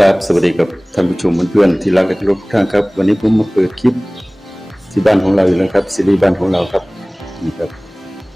ครับ สวัสดีกับท่านผู้ชมเพื่อนๆที่รักและเคารพทุกท่านครับ วันนี้ผมมาเปิดคลิปที่บ้านของเราอยู่แล้วครับซีรีส์บ้านของเราครับนี่ครับ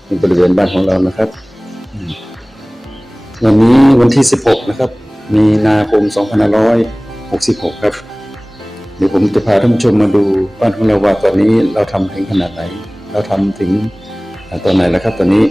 เป็นบริเวณบ้านของเรานะครับ วันนี้วันที่ 16 นะครับ มีนาคม 2566 ครับ เดี๋ยวผมจะพาท่านผู้ชมมาดูบ้านของเราว่าตอนนี้เราทำถึงขนาดไหน เราทำถึงตอนไหนแล้วครับ ตอนนี้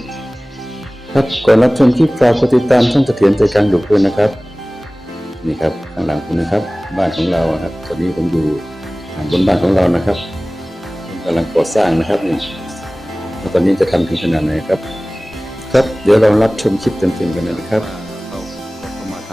ครับก่อนรับชมคลิปฝากกดติดตามช่องเสถียรใจกลางดุด้วยนะครับ นี่ครับข้างหลังคุณนะครับ บ้านของเราอะครับตอนนี้ผมอยู่บนบ้านของเรานะครับกำลังก่อสร้างนะครับนี่ว่าตอนนี้จะทำถึงขนาดไหนครับ ครับเดี๋ยวเรารับชมคลิปเต็มๆกันนะครับเราเข้ามาท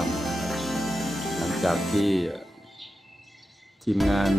ำหลังจากที่ทีมงาน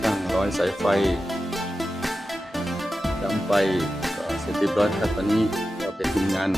ช่างร้อยสายไฟจำไฟก็เสร็จเรียบร้อยนะครับตอนนี้ก็เป็นทีมงาน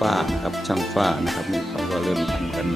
ฝ้านะครับ ช่างฝ้านะครับนี่เขาก็เริ่มทำกัน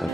ครับ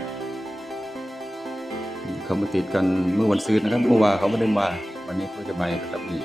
เขามาติดกันเมื่อวันซื้อนะครับเมื่อวานเขาไม่ได้มาวันนี้เขาจะมานะครับนี่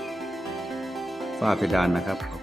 ฝ้าเพดานนะครับเขา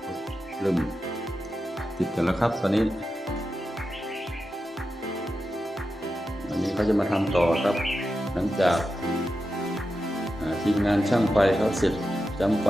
เริ่มติดกันแล้วครับ ตอนนี้วันนี้เขาจะมาทำต่อครับ หลังจากทีมงานช่างไฟเขาเสร็จจำไฟ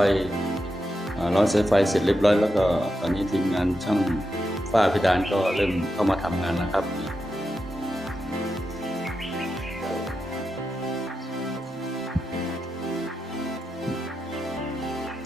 ร้อยสายไฟเสร็จเรียบร้อยแล้วก็ตอนนี้ทีมงานช่างฝ้าเพดานก็เริ่มเข้ามาทำงานนะครับ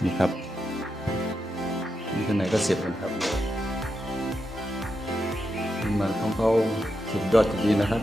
นี่ครับนี่ข้างในก็เสร็จแล้วครับทีมงานของเขาสุดยอดจริงๆนะครับ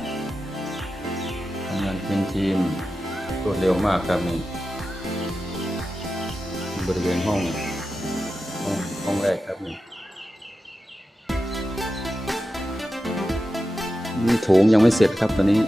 ทำงานเป็นทีมรวดเร็วมากครับนี่บริเวณห้อง ห้องแรกครับนี่นี่โถงยังไม่เสร็จครับตอนนี้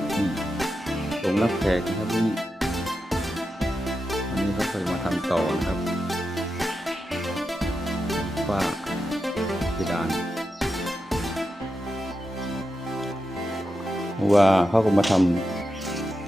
โถงรับแขกนะครับนี่อันนี้เขาเคยมาทำต่อนะครับฝ้าเพดานว่าเขาก็มาท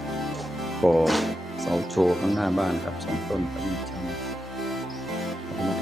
ำก่อเสาโชว์ข้างหน้าบ้านครับสองต้นครับนี่ช่าง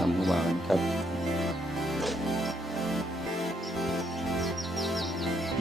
ทำเมื่อวานครับ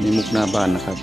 นี่มุกหน้าบ้านนะครับ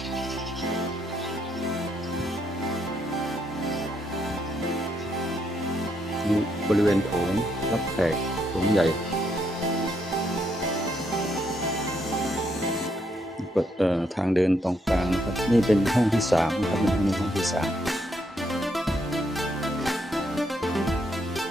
นี่บริเวณโถงรับแขกโถงใหญ่เปิดทางเดินตรงกลางนะครับ นี่เป็นห้องที่สามนะครับเป็นห้องนี้ห้องที่สาม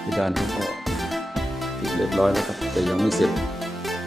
ที่ด้านเขาก็ เรียบร้อยแล้วครับ แต่ยังไม่เสร็จ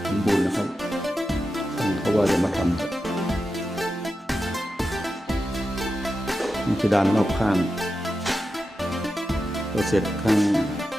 สมบูรณ์นะครับช่างเขาว่าจะมาทำครับนี่คือด้านรอบข้างก็เสร็จข้าง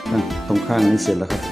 ข้างตรงข้างนี้เสร็จแล้วครับ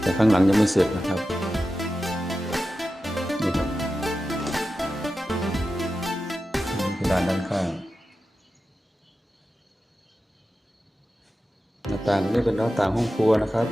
แต่ข้างหลังยังไม่เสร็จนะครับนี่ครับนี่คือด้านด้านข้างหน้าต่างนี่เป็นหน้าต่างห้องครัวนะครับ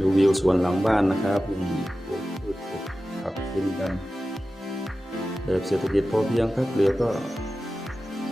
ดูวิวสวนหลังบ้านนะครับมีปลูกพืชผักกินกันแบบเศรษฐกิจพอเพียงครับเหลือก็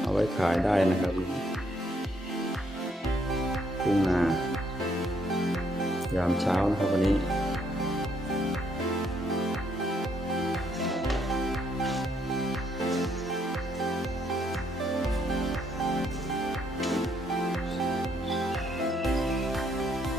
เอาไว้ขายได้นะครับทุ่งนายามเช้านะครับวันนี้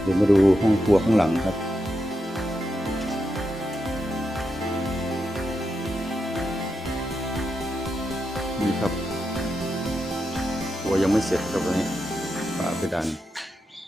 เดี๋ยวมาดูห้องครัวข้างหลังครับ นี่ครับครัวยังไม่เสร็จครับวันนี้ฝาเพดาน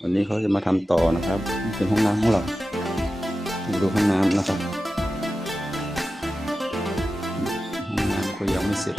วันนี้เขาจะมาทำต่อนะครับนี่เป็นห้องน้ำของเรามาดูห้องน้ำนะครับห้องน้ำก็ยังไม่เสร็จ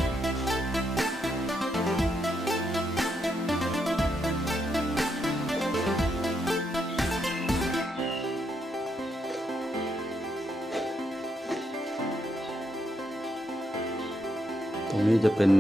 รงนี้จะเป็น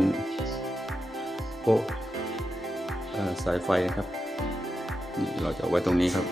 โป๊ะสายไฟนะครับ นี่เราจะาไว้ตรงนี้ครับ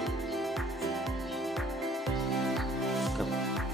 ครับ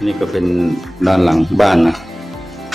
นี่ก็เป็นด้านหลังบ้านนะ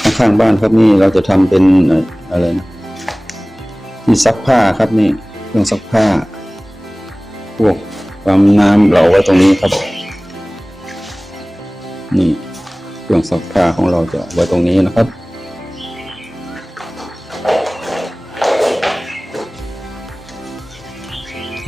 ข้างๆบ้านครับนี่เราจะทำเป็นอะไรนะที่ซักผ้าครับนี่เครื่องซักผ้าพวกความน้ำเราเอาไว้ตรงนี้ครับ นี่เครื่องซักผ้าของเราจะไว้ตรงนี้นะครับ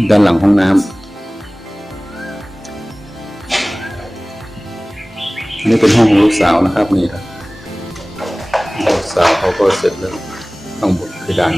ด้านหลังห้องน้ำอันนี่เป็นห้องของลูกสาวนะครับนี่ครับลูกสาวเขาก็เสร็จแล้วต้องบดเพดาน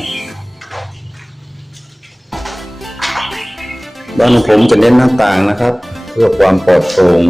บ้านของผมจะเน้นหน้าต่างนะครับ เพื่อความปลอดโปร่ง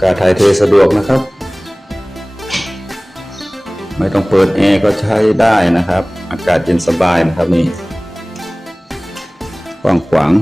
กาศถ่ายเทสะดวกนะครับ ไม่ต้องเปิดแอร์ก็ใช้ได้นะครับ อากาศเย็นสบายนะครับนี่ กว้างขวาง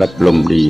รับลมดี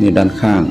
นี่ด้านข้าง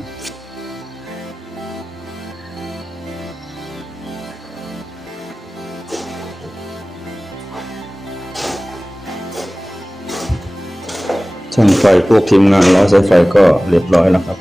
ช่างไฟพวกทีมงานล้อสายไฟก็เรียบร้อยแล้วครับ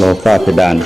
รอฝ้าเพดาน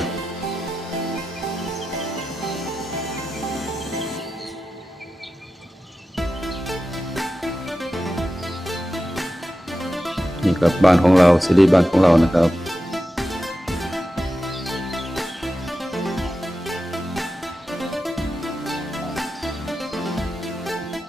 นี่ครับบ้านของเราซีรีส์บ้านของเรานะครับ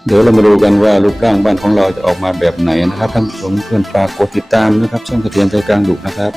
เดี๋ยวเรามาดูกันว่ารูปร่างบ้านของเราจะออกมาแบบไหนนะครับท่านผู้ชมเพื่อนฝากกดติดตามนะครับ ช่องกระเทียนใจกลางดุนะครับ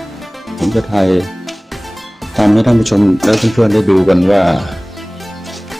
ผมจะถ่ายทำให้ท่านผู้ชมและเพื่อนๆได้ดูกันว่า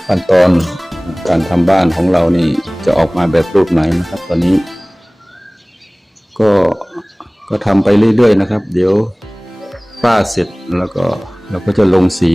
ขั้นตอนการทำบ้านของเรานี่จะออกมาแบบรูปไหนนะครับ ตอนนี้ ก็ ก็ทำไปเรื่อยๆนะครับ เดี๋ยวฝ้าเสร็จแล้วก็เราก็จะลงสี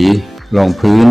รองพื้น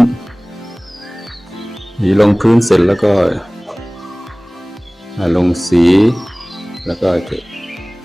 สีลงพื้นเสร็จแล้วก็ลงสี แล้วก็จะ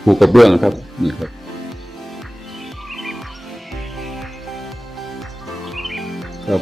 ปูกระเบื้องครับนี่ครับ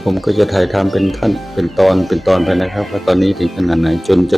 ผมก็จะถ่ายทำเป็นขั้นเป็นตอนเป็นตอนไปนะครับว่าตอนนี้ถึงขนาดไหนจนจะ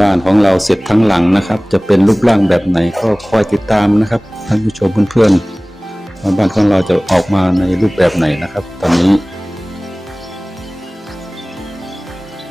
บ้านของเราเสร็จทั้งหลังนะครับ จะเป็นรูปร่างแบบไหนก็คอยติดตามนะครับท่านผู้ชมเพื่อนๆว่าบ้านของเราจะออกมาในรูปแบบไหนนะครับ ตอนนี้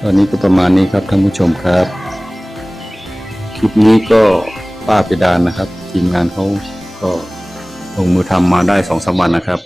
ตอนนี้ก็ประมาณนี้ครับท่านผู้ชมครับ คลิปนี้ก็ป้าเพดานนะครับทีมงานเขาก็ลงมือทำมาได้สองสามวันนะครับ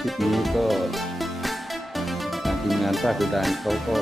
คลิปนี้ก็ทางทีมงานป้าเพดานเขาก็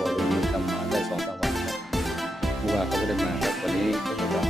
ครับวันนี้ก็จะรับ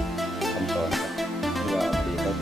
คำตอนครับผู้ว่าพอดีเขา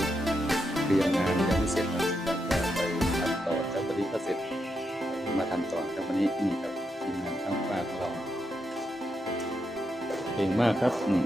เตรียมงานยังไม่เสร็จครับแต่ไปทำต่อแต่พอดีก็เสร็จมาทำต่อครับวันนี้นี่ครับทีมงานช่างป้าของเราเก่งมากครับนี่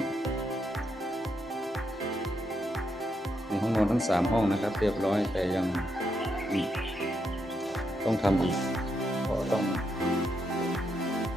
ในห้องนอนทั้งสามห้องนะครับ เรียบร้อยแต่ยังต้องทำอีกก็ต้อง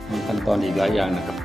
มีขั้นตอนอีกหลายอย่างนะครับ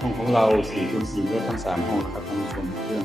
ห้องของเรา4คูณ4ก็ทั้ง 3 ห้องนะครับท่านผู้ชมเครื่อง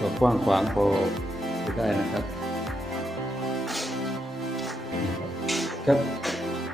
ก็กว้างขวางพอใช้ได้นะครับ ครับ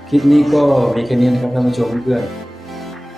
คลิปนี้ก็มีแค่นี้นะครับท่านผู้ชมเพื่อน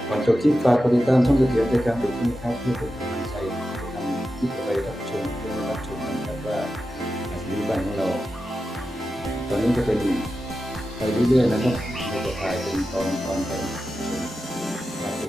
ก่อนจบคลิปฝากกดติดตามช่องเกียวใจกลางดุที่นี่ครับเพื่อเป็นกำลังใจในการทำคลิปไปรับชมเพื่อรับชมนะครับว่าอาชีพบ้านของเรา ตอนนี้จะเป็นไปเรื่อยๆนะครับเราจะถ่ายเป็นตอนตอนไปฝากกด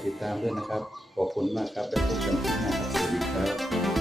ติดตามด้วยนะครับ ขอบคุณมากครับและพบกันที่หน้าครับสวัสดีครับ